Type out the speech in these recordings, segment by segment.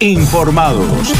informados.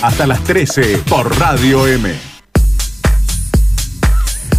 Hasta las 13 por Radio M.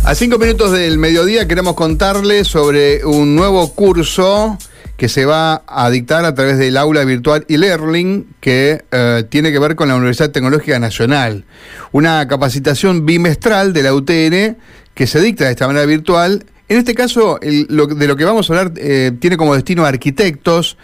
A cinco minutos del mediodía queremos contarles sobre un nuevo curso que se va a dictar a través del aula virtual e-learning que eh, tiene que ver con la Universidad Tecnológica Nacional. Una capacitación bimestral de la UTN que se dicta de esta manera virtual. En este caso, de lo que vamos a hablar eh, tiene como destino arquitectos,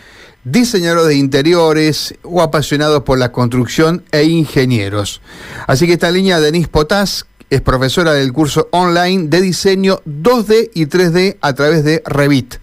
diseñadores de interiores o apasionados por la construcción e ingenieros. Así que esta línea, Denise Potás, es profesora del curso online de diseño 2D y 3D a través de Revit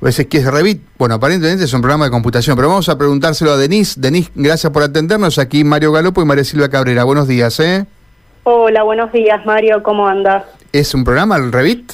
veces ¿qué es Revit? Bueno, aparentemente es un programa de computación, pero vamos a preguntárselo a Denise. Denise, gracias por atendernos. Aquí Mario Galopo y María Silvia Cabrera. Buenos días, ¿eh? Hola, buenos días, Mario. ¿Cómo andas? ¿Es un programa el Revit?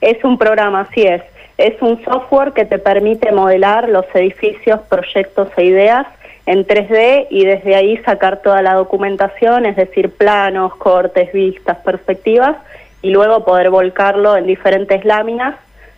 Es un programa, así es. Es un software que te permite modelar los edificios, proyectos e ideas en 3D y desde ahí sacar toda la documentación, es decir, planos, cortes, vistas, perspectivas, y luego poder volcarlo en diferentes láminas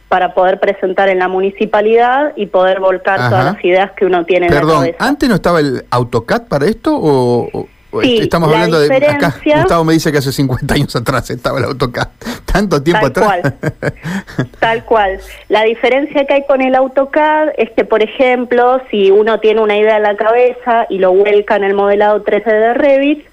para poder presentar en la municipalidad y poder volcar todas las ideas que uno tiene en la cabeza. ¿antes no estaba el AutoCAD para esto o, estamos hablando de acá Gustavo me dice que hace 50 años atrás estaba el AutoCAD, tanto tiempo tal atrás. Cual, tal cual. La diferencia que hay con el AutoCAD es que, por ejemplo, si uno tiene una idea en la cabeza y lo vuelca en el modelado 3D de Revit,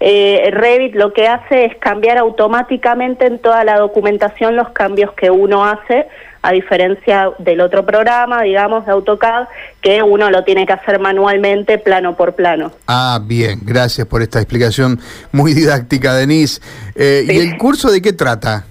eh, Revit lo que hace es cambiar automáticamente en toda la documentación los cambios que uno hace, a diferencia del otro programa, digamos, de AutoCAD, que uno lo tiene que hacer manualmente plano por plano. Ah, bien, gracias por esta explicación muy didáctica, Denise. Eh, ¿Y el curso de qué trata?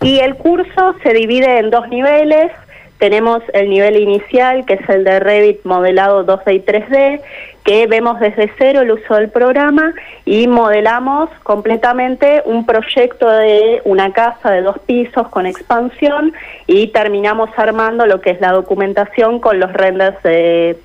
Y el curso se divide en dos niveles. Tenemos el nivel inicial, que es el de Revit modelado 2D y 3D, que vemos desde cero el uso del programa y modelamos completamente un proyecto de una casa de dos pisos con expansión y terminamos armando lo que es la documentación con los renders de,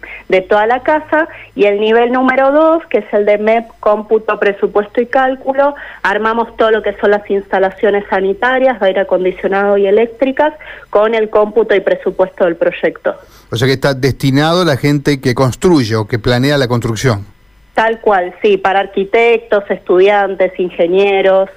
toda la casa y el nivel número dos, que es el de MEP, cómputo, presupuesto y cálculo, armamos todo lo que son las instalaciones sanitarias, aire acondicionado y eléctricas con el cómputo y presupuesto del proyecto. O sea que está destinado a la gente que construye o que planea la construcción. Tal cual, sí, para arquitectos, estudiantes, ingenieros,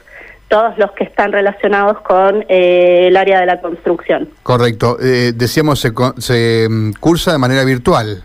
todos los que están relacionados con eh, el área de la construcción. Correcto. Eh, decíamos, se, se mm, cursa de manera virtual.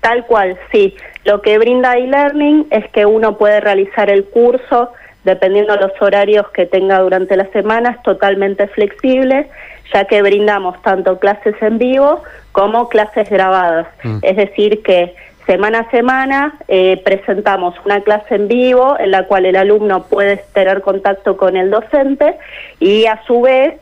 Tal cual, sí. Lo que brinda e-learning es que uno puede realizar el curso dependiendo de los horarios que tenga durante la semana, es totalmente flexible, ya que brindamos tanto clases en vivo como clases grabadas. Mm. Es decir, que semana a semana eh, presentamos una clase en vivo en la cual el alumno puede tener contacto con el docente y a su vez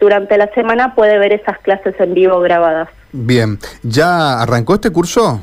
durante la semana puede ver esas clases en vivo grabadas. Bien, ¿ya arrancó este curso?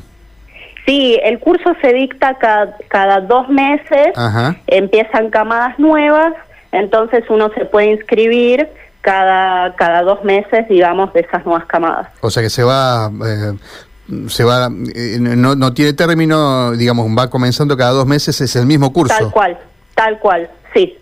Sí, el curso se dicta cada, cada dos meses, empiezan camadas nuevas, entonces uno se puede inscribir cada, cada dos meses, digamos, de esas nuevas camadas. O sea que se va, eh, se va, eh, no, no tiene término, digamos, va comenzando cada dos meses, es el mismo curso. Tal cual, tal cual, sí.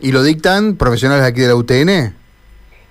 ¿Y lo dictan profesionales aquí de la UTN?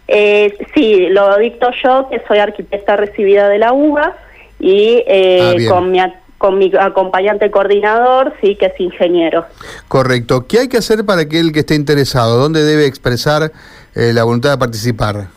Eh, sí, lo dicto yo, que soy arquitecta recibida de la UBA, y eh, ah, con mi con mi acompañante coordinador, sí, que es ingeniero. Correcto. ¿Qué hay que hacer para que el que esté interesado? ¿Dónde debe expresar eh, la voluntad de participar?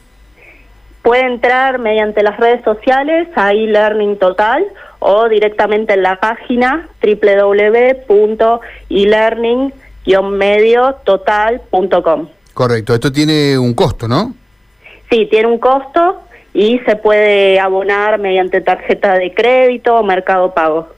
Puede entrar mediante las redes sociales a eLearning Total o directamente en la página www.elearning-mediototal.com. Correcto. Esto tiene un costo, ¿no? Sí, tiene un costo y se puede abonar mediante tarjeta de crédito o mercado pago.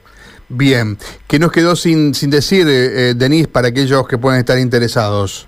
Bien, ¿qué nos quedó sin, sin decir, eh, Denise, para aquellos que pueden estar interesados?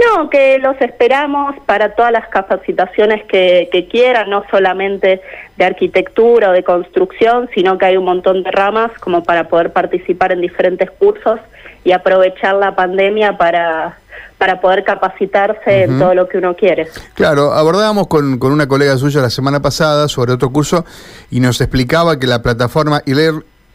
No, que los esperamos para todas las capacitaciones que, que, quieran, no solamente de arquitectura o de construcción, sino que hay un montón de ramas como para poder participar en diferentes cursos y aprovechar la pandemia para, para poder capacitarse en todo lo que uno quiere. Claro, abordábamos con, con, una colega suya la semana pasada sobre otro curso y nos explicaba que la plataforma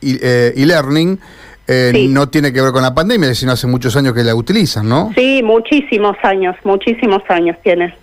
e-learning eh, no tiene que ver con la pandemia, sino hace muchos años que la utilizan, ¿no? Sí, muchísimos años, muchísimos años tiene.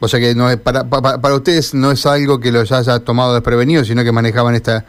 O sea que no es, para, para, ustedes no es algo que los haya tomado desprevenido, sino que manejaban esta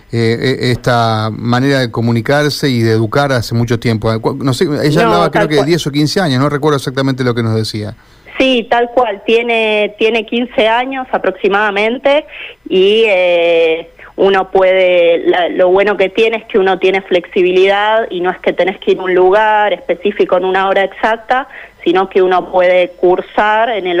eh, e, esta manera de comunicarse y de educar hace mucho tiempo. No sé, ella hablaba creo que de 10 o 15 años, no recuerdo exactamente lo que nos decía. Sí, tal cual, tiene, tiene 15 años aproximadamente y eh, uno puede, lo bueno que tiene es que uno tiene flexibilidad y no es que tenés que ir a un lugar específico en una hora exacta, sino que uno puede cursar en el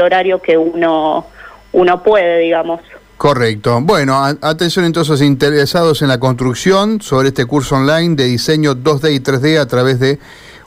horario que uno, uno puede, digamos. Correcto. Bueno, atención entonces interesados en la construcción sobre este curso online de diseño 2D y 3D a través de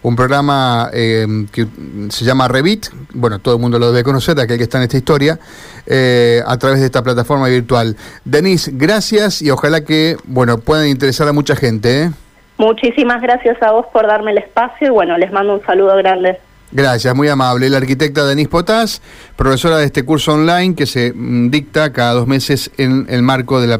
un programa eh, que se llama Revit, bueno, todo el mundo lo debe conocer, aquel que está en esta historia, eh, a través de esta plataforma virtual. Denise, gracias y ojalá que, bueno, puedan interesar a mucha gente. ¿eh? Muchísimas gracias a vos por darme el espacio y bueno, les mando un saludo grande. Gracias, muy amable. La arquitecta Denise Potás, profesora de este curso online que se mm, dicta cada dos meses en el marco de la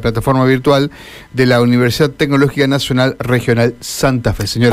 plataforma virtual de la Universidad Tecnológica Nacional Regional Santa Fe. Señora.